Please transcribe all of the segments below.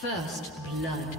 First blood.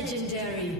Legendary.